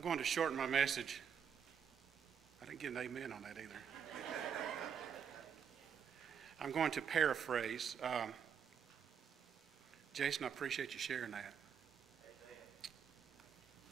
I'm going to shorten my message. I didn't get an amen on that either. I'm going to paraphrase. Um, Jason, I appreciate you sharing that.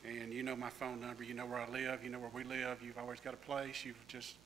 And you know my phone number. You know where I live. You know where we live. You've always got a place. You've just,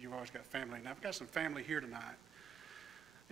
you've always got family. And I've got some family here tonight.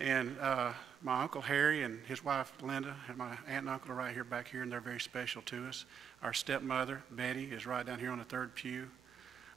And uh, my Uncle Harry and his wife Linda and my aunt and uncle are right here back here, and they're very special to us. Our stepmother, Betty, is right down here on the third pew.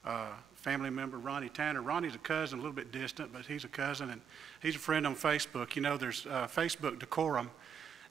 Uh, family member Ronnie Tanner. Ronnie's a cousin, a little bit distant, but he's a cousin, and he's a friend on Facebook. You know, there's uh, Facebook decorum,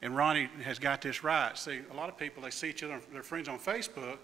and Ronnie has got this right. See, a lot of people, they see each other, their friends on Facebook,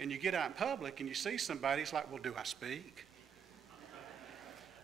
and you get out in public and you see somebody, it's like, well, do I speak?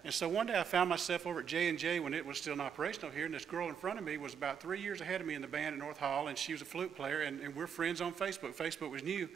And so one day I found myself over at J&J when it was still in operational here, and this girl in front of me was about three years ahead of me in the band at North Hall, and she was a flute player, and, and we're friends on Facebook. Facebook was new.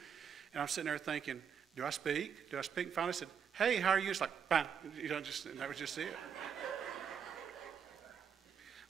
And I'm sitting there thinking, do I speak? Do I speak? And finally I said, hey, how are you? It's like, fine. You know, just, and that was just it.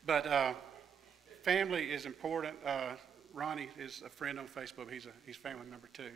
but uh, family is important. Uh, Ronnie is a friend on Facebook. He's a he's family member too.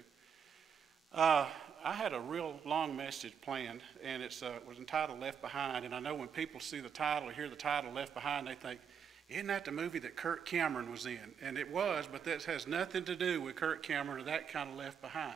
Uh, I had a real long message planned, and it uh, was entitled Left Behind. And I know when people see the title or hear the title Left Behind, they think, isn't that the movie that Kirk Cameron was in? And it was, but that has nothing to do with Kirk Cameron or that kind of Left Behind.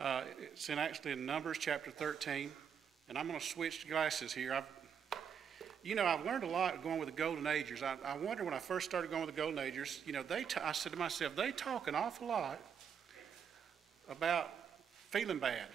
Uh, it's in actually in Numbers chapter 13, and I'm going to switch glasses here. I've, you know, I've learned a lot going with the Golden Agers. I, I wonder when I first started going with the Golden Agers, you know, they t- I said to myself, they talk an awful lot about feeling bad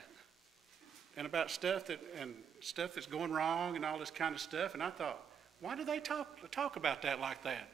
and about stuff that and stuff that's going wrong and all this kind of stuff. And I thought, why do they talk talk about that like that?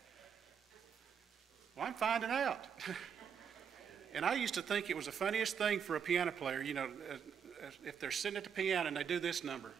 Well, I'm finding out. and I used to think it was the funniest thing for a piano player, you know, uh, uh, if they're sitting at the piano and they do this number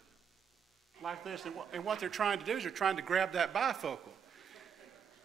like this, and and what they're trying to do is they're trying to grab that bifocal.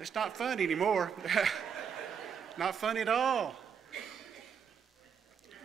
It's not funny anymore. not funny at all.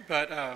But uh,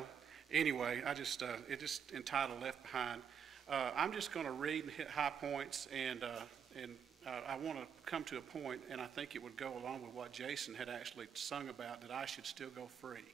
anyway, I just, uh, it just entitled Left Behind. Uh, I'm just going to read and hit high points, and, uh, and uh, I want to come to a point, and I think it would go along with what Jason had actually sung about, that I should still go free.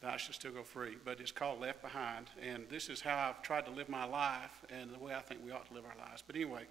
That I should still go free. But it's called Left Behind, and this is how I've tried to live my life and the way I think we ought to live our lives. But anyway,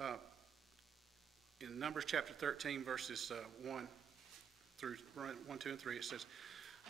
uh, in Numbers chapter 13, verses 1 through 1, 2, and 3, it says,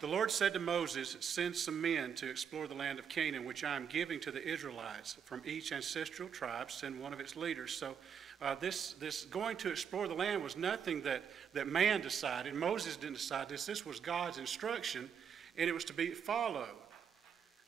the Lord said to Moses, Send some men to explore the land of Canaan, which I am giving to the Israelites. From each ancestral tribe, send one of its leaders. So, uh, this, this going to explore the land was nothing that, that man decided. Moses didn't decide this. This was God's instruction, and it was to be followed.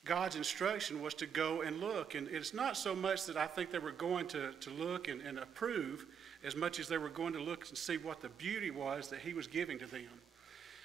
God's instruction was to go and look. And it's not so much that I think they were going to, to look and, and approve as much as they were going to look and see what the beauty was that He was giving to them.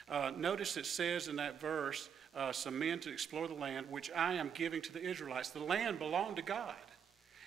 Uh, notice it says in that verse, uh, some men to explore the land, which I am giving to the Israelites. The land belonged to God.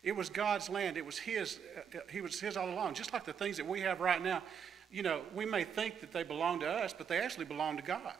It was God's land. It was His. Uh, he was His all along. Just like the things that we have right now, you know, we may think that they belong to us, but they actually belong to God.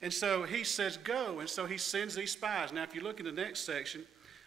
And so He says, "Go," and so He sends these spies. Now, if you look in the next section,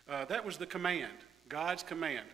uh, that was the command, God's command.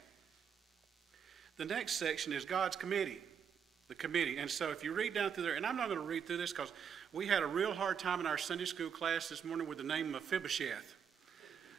The next section is God's committee the committee. And so if you read down through there, and I'm not going to read through this because we had a real hard time in our Sunday school class this morning with the name Mephibosheth.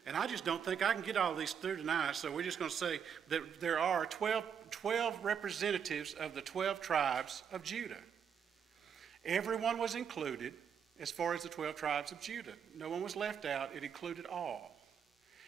And I just don't think I can get all these through tonight, so we're just going to say that there are 12, 12 representatives of the 12 tribes of Judah. Everyone was included as far as the 12 tribes of Judah. No one was left out, it included all.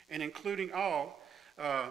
And including all, uh,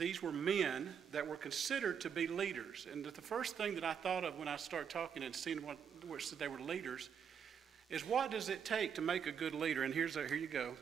these were men that were considered to be leaders. And the first thing that I thought of when I started talking and seeing what they were leaders is what does it take to make a good leader? And here's a, here you go.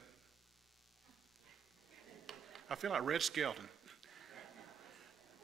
I feel like Red Skelton.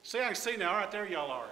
See, I can see now. Right there, y'all are.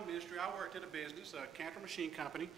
Full-time ministry. I worked in a business, a Cantor Machine Company,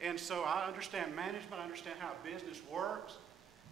and so I understand management. I understand how business works,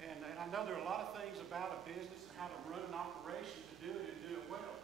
and, and I know there are a lot of things about a business and how to run an operation to do it and do it well.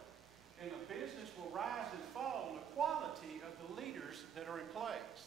And a business will rise and fall on the quality of the leaders that are in place.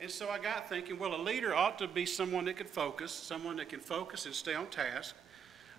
And so I got thinking, well, a leader ought to be someone that can focus, someone that can focus and stay on task.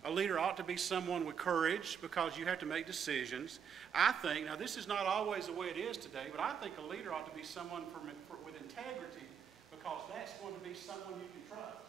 A leader ought to be someone with courage because you have to make decisions. I think, now this is not always the way it is today, but I think a leader ought to be someone from, for, with integrity because that's going to be someone you can trust.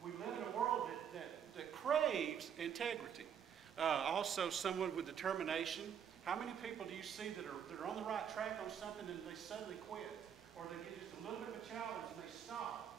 We live in a world that, that, that craves integrity. Uh, also, someone with determination. How many people do you see that are, that are on the right track on something and they suddenly quit? Or they get just a little bit of a challenge and they stop?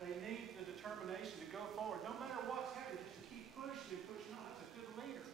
They need the determination to go forward. No matter what's happening, just to keep pushing and pushing on. That's a good leader.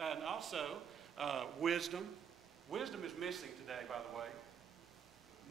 And also, uh, wisdom. Wisdom is missing today, by the way.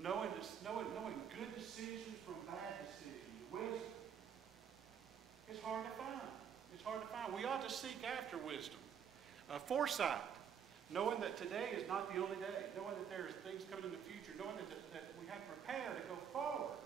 Knowing, this, knowing, knowing good decisions from bad decisions. Wisdom. It's hard to find. It's hard to find. We ought to seek after wisdom. Uh, foresight. Knowing that today is not the only day. Knowing that there are things coming in the future. Knowing that, that, that we have to prepare to go forward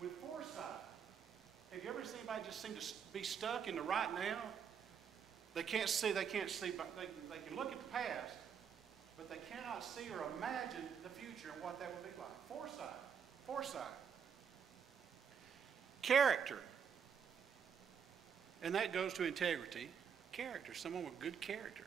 with foresight. Have you ever seen anybody just seem to be stuck in the right now? They can't see, they can't see, but they, they can look at the past, but they cannot see or imagine the future and what that would be like. Foresight. Foresight. Character. And that goes to integrity. Character. Someone with good character.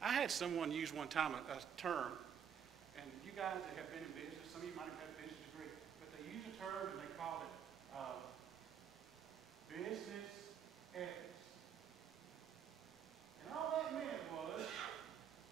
I had someone use one time a, a term, and you guys that have been in business, some of you might have had a business degree, but they use a term and they call it uh, business ethics. And all that meant was,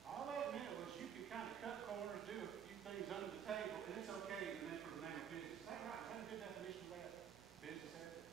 all that meant was you could kind of cut corners, do a few things under the table, and it's okay in that for the name of business. Is that right? Is that a good definition of that? Business ethics?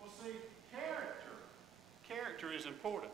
Well, see, character, character is important.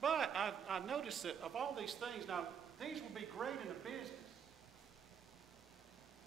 But I, I noticed that of all these things, now, these will be great in a business.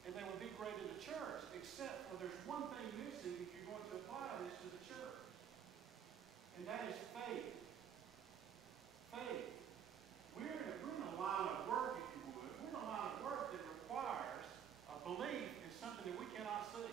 And they will be great in the church, except for there's one thing missing if you're going to apply this to the church. And that is. Faith. We're in a, we're in a line of work, if you would. We're in a line of work that requires a belief in something that we cannot see.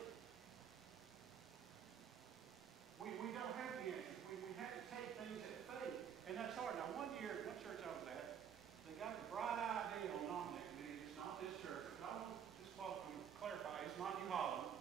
We, we don't have the answers. We, we have to take things at faith. And that's hard. Now, one year, what church I was at, they got the bright idea on nominating committee. It's not this church. But I want to just qualify, clarify, it's not New Holland.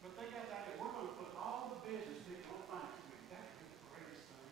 But they got the idea, we're going to put all the business people on finance committee. That would be the greatest thing.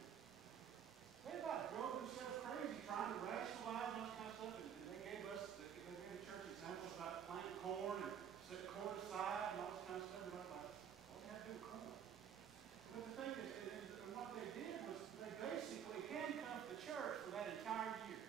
They about drove themselves crazy trying to rationalize all this kind of stuff. And and they gave us, they gave the church examples about planting corn and set corn aside and all this kind of stuff. And I was like, what does that have to do with corn? But the thing is, and, and- and what they did was they basically handcuffed the church for that entire year.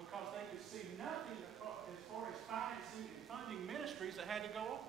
Because they could see nothing aco- as far as financing and funding ministries that had to go on.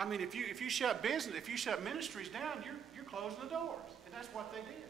I mean, if you, if you shut business, if you shut ministries down, you're, you're closing the doors. And that's what they did.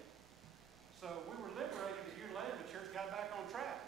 So we were liberated a year later, the church got back on track.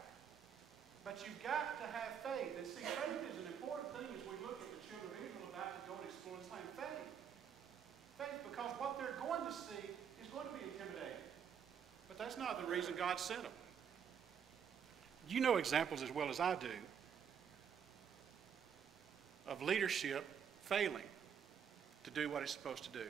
But you've got to have faith. And see, faith is an important thing as we look at the children of Israel about to go and explore the land. Faith. Faith, because what they're going to see is going to be intimidating. But that's not the reason God sent them. You know examples as well as I do of leadership failing to do what it's supposed to do.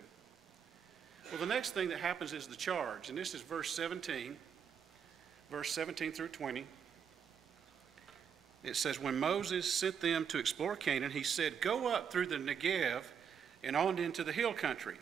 Well, the next thing that happens is the charge, and this is verse 17, verse 17 through 20. It says, When Moses sent them to explore Canaan, he said, Go up through the Negev and on into the hill country.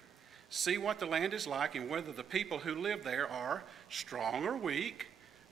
See what the land is like and whether the people who live there are strong or weak,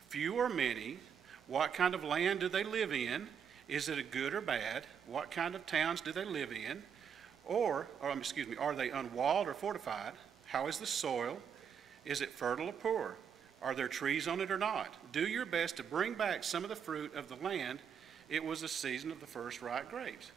few or many. What kind of land do they live in? Is it a good or bad? What kind of towns do they live in? Or, or um, excuse me, are they unwalled or fortified? How is the soil? Is it fertile or poor? Are there trees on it or not? Do your best to bring back some of the fruit of the land. It was the season of the first ripe grapes.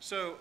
So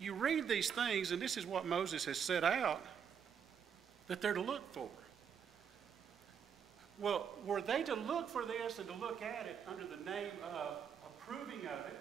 you read these things, and this is what Moses has set out that they're to look for. Well, were they to look for this and to look at it under the name of approving of it?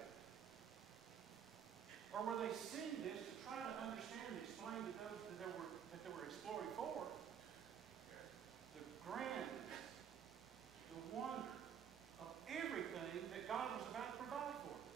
Or were they seeing this to try to understand and explain to those that they were, that they were exploring for the grandness, the wonder of everything that God was about to provide for them?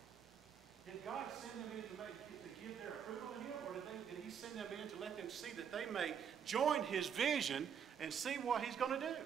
Did God send them in to, make, to give their approval to Him, or did, they, did He send them in to let them see that they may join His vision and see what He's going to do?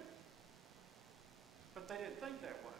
But they didn't think that way.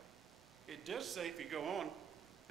It does say, if you go on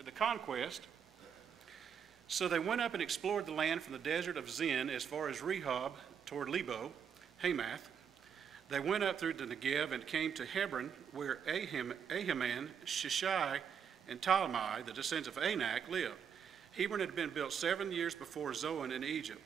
the conquest, so they went up and explored the land from the desert of Zin as far as Rehob toward Lebo, Hamath. They went up through the Negev and came to Hebron, where Ahim, Ahiman, Shishai, and Talmai, the descendants of Anak, lived. Hebron had been built seven years before Zoan in Egypt.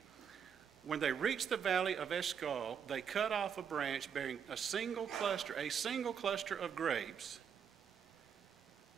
When they reached the valley of Eshcol, they cut off a branch bearing a single cluster, a single cluster of grapes.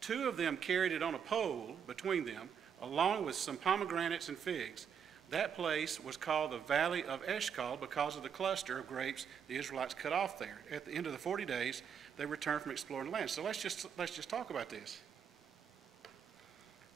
Two of them carried it on a pole between them, along with some pomegranates and figs. That place was called the Valley of Eshcol because of the cluster of grapes the Israelites cut off there. At the end of the 40 days, they returned from exploring the land. So let's just, let's just talk about this.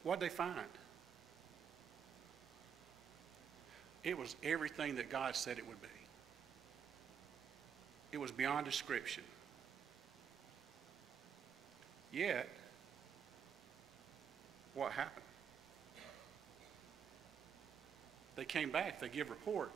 What'd they find? It was everything that God said it would be. It was beyond description. Yet, what happened? They came back, they give report.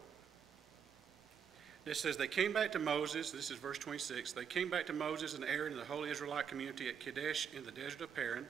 It says, They came back to Moses, this is verse 26. They came back to Moses and Aaron and the whole Israelite community at Kadesh in the desert of Paran.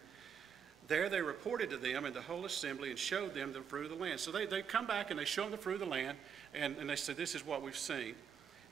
There they reported to them and the whole assembly and showed them the fruit of the land. So they, they come back and they show them the fruit of the land, and, and they say, This is what we've seen.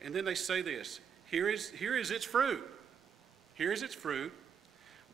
And then they say this here is, here is its fruit. Here is its fruit.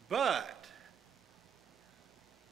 But,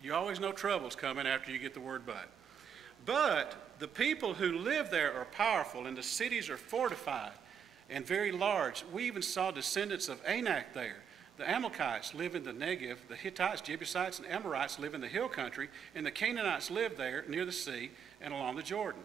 you always know trouble's coming after you get the word but. But the people who live there are powerful, and the cities are fortified and very large. We even saw descendants of Anak there. The Amalekites live in the Negev, the Hittites, Jebusites, and Amorites live in the hill country, and the Canaanites live there near the sea and along the Jordan.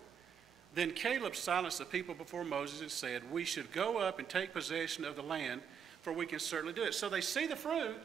Then Caleb silenced the people before Moses and said, We should go up and take possession of the land, for we can certainly do it. So they see the fruit,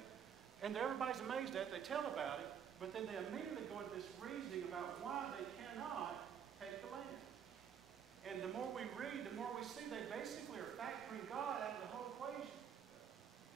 and everybody's amazed at it. They tell about it, but then they immediately go into this reasoning about why they cannot take the land. And the more we read, the more we see they basically are factoring God out of the whole equation.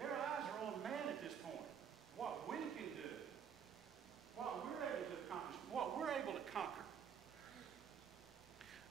Their eyes are on man at this point. What we can do, what we're able to accomplish, what we're able to conquer.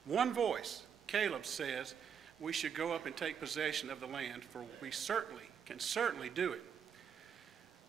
One voice, Caleb says, we should go up and take possession of the land, for we certainly can certainly do it.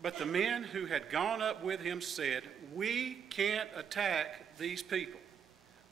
But the men who had gone up with him said, We can't attack these people.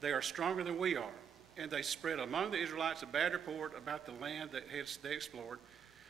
They are stronger than we are. And they spread among the Israelites a bad report about the land that they explored.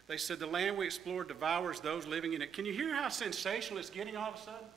They said, The land we explored devours those living in it. Can you hear how sensational it's getting all of a sudden?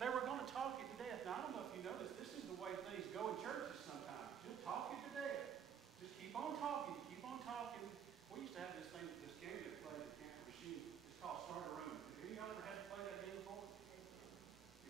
They were going to talk it to death. Now, I don't know if you know this. Is the way things go in churches sometimes. Just talk it to death. Just. Keep on talking. We used to have this thing, this game that played at Camp Machine. It's called Start a Room. Have any of you ever had to play that game before?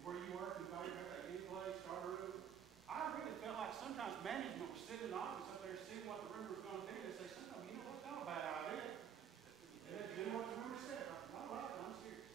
Where you work, you might have that game play, Start a Room. I really felt like sometimes management was sitting in the office up there seeing what the room was going to do. They say, sometimes, you know, that's not a bad idea. And they did what the room said. I said, all right, I'm serious.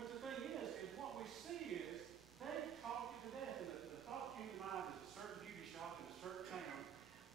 But the thing is, is what we see is they talked it to death. And the, the thought came to mind is a certain beauty shop in a certain town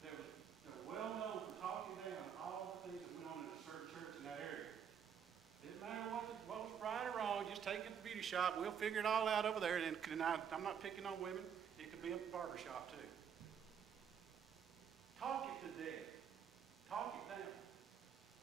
that was that were well known for talking down all the things that went on in a certain church in that area. Didn't matter what, the, what was right or wrong, just take it to the beauty shop. We'll figure it all out over there. And, and I, I'm not picking on women. It could be a barber shop too. Talk it to death. Talk it down.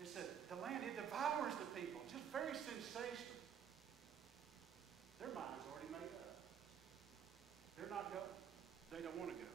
It said, the land, it devours the people. Just very sensational. Their mind's already made up. They're not going. They don't want to go.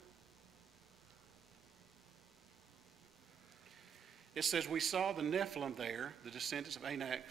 It says, We saw the Nephilim there, the descendants of Anak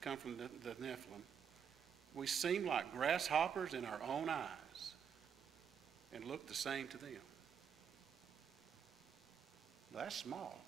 come from the, the Nephilim. We seem like grasshoppers in our own eyes and look the same to them. That's small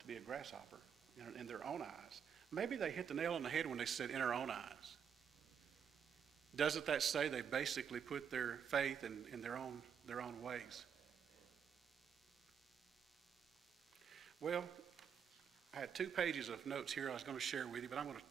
to be a grasshopper in, their own eyes. Maybe they hit the nail on the head when they said in our own eyes. Doesn't that say they basically put their faith in, in their, own, their own ways? Well, I had two pages of notes here I was going to share with you, but I'm going to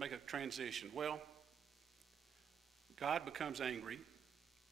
make a transition. Well, God becomes angry.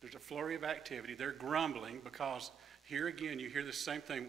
There's a flurry of activity. They're grumbling because here again you hear the same thing.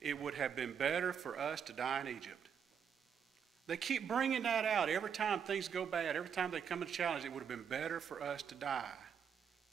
It would have been better for us to die in Egypt. They keep bringing that out every time things go bad, every time they come to challenge. It would have been better for us to die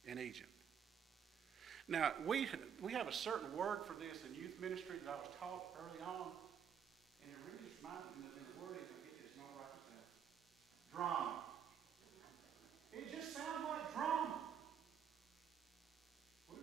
in Egypt. Now, we, we have a certain word for this in youth ministry that I was taught early on, and it really just reminds me that the word is, I get this, not right this down. Drama. It just sounds like drama. We,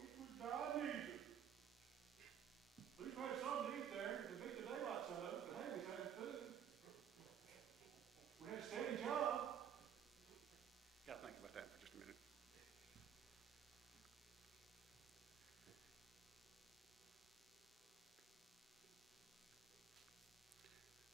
we, we died in Egypt. Please put something to eat there.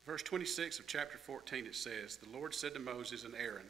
Verse 26 of chapter 14, it says, The Lord said to Moses and Aaron,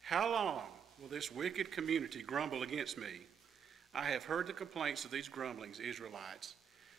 How long will this wicked community grumble against me? I have heard the complaints of these grumblings, Israelites.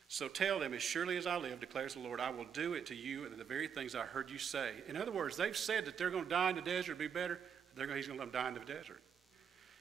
So tell them, as surely as I live, declares the Lord, I will do it to you and the very things I heard you say. In other words, they've said that they're going to die in the desert, and be better. They're going, he's going to let them die in the desert.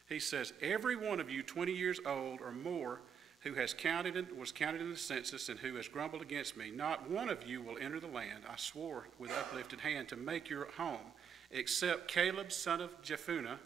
He says, Every one of you 20 years old or more who has counted in, was counted in the census and who has grumbled against me, not one of you will enter the land I swore with uplifted hand to make your home, except Caleb son of Jephunneh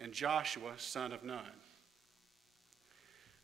and Joshua son of Nun.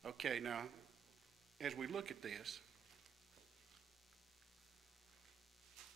Okay, now, as we look at this,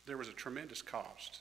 there was a tremendous cost.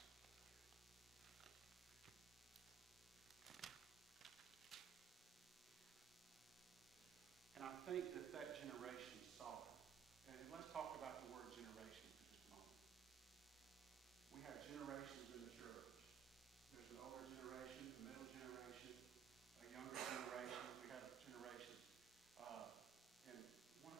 And I think that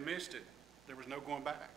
They missed it. There was no going back.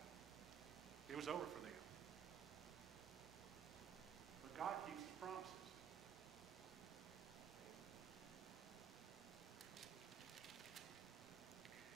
It was over for them. But God keeps His promises.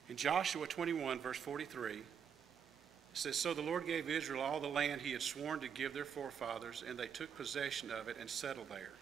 In Joshua 21, verse 43, it says, So the Lord gave Israel all the land he had sworn to give their forefathers, and they took possession of it and settled there.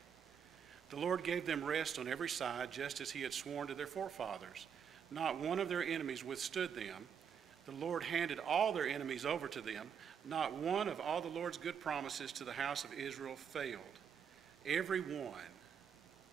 The Lord gave them rest on every side, just as he had sworn to their forefathers. Not one of their enemies withstood them. The Lord handed all their enemies over to them. Not one of all the Lord's good promises to the house of Israel failed. Every one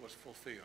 was fulfilled.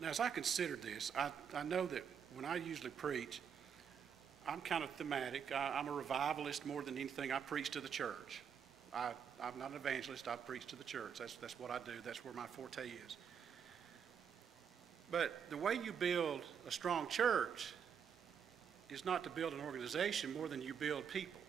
Now, as I considered this, I, I know that when I usually preach, I'm kind of thematic. I, I'm a revivalist more than anything. I preach to the church. I, I'm not an evangelist. I preach to the church. That's, that's what I do. That's where my forte is. But the way you build a strong church is not to build an organization more than you build people.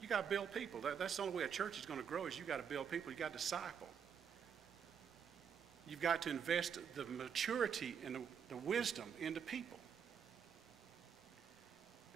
You got to build people. That, that's the only way a church is going to grow is you got to build people. You got to disciple. You've got to invest the maturity and the, the wisdom into people.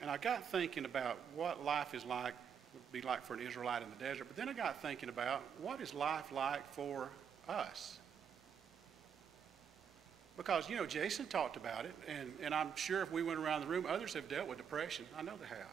And I got thinking about what life is like, would be like for an Israelite in the desert. But then I got thinking about what is life like for us? Because, you know, Jason talked about it, and, and I'm sure if we went around the room, others have dealt with depression. I know they have.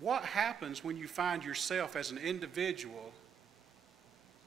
What happens when you find yourself as an individual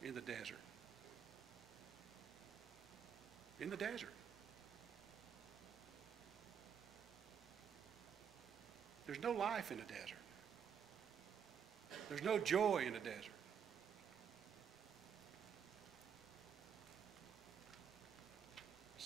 in the desert? In the desert. There's no life in the desert. There's no joy in the desert.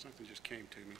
Something just came to me.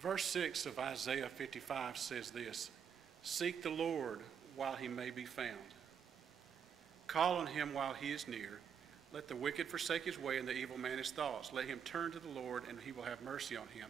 Verse 6 of Isaiah 55 says this Seek the Lord while he may be found, call on him while he is near. Let the wicked forsake his way and the evil man his thoughts. Let him turn to the Lord, and he will have mercy on him,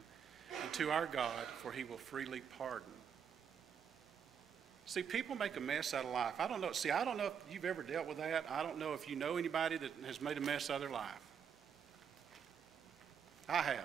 and to our God, for he will freely pardon. See, people make a mess out of life. I don't know. See, I don't know if you've ever dealt with that. I don't know if you know anybody that has made a mess out of their life. I have.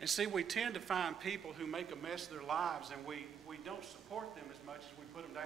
And see, we tend to find people who make a mess of their lives, and we, we don't support them as much as we put them down.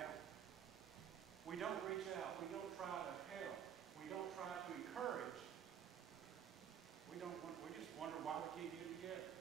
We don't reach out. We don't try to help. We don't try to encourage. We don't. We just wonder why we can't get together.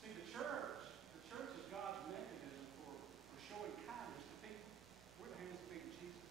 See, the church, the church is God's mechanism for, for showing kindness to people. We're the hands and feet of Jesus.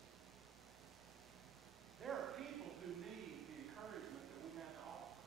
There are people who need the encouragement that we have to offer.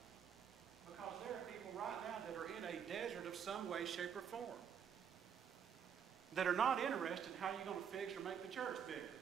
Because there are people right now that are in a desert of some way, shape, or form. That are not interested in how you're going to fix or make the church bigger.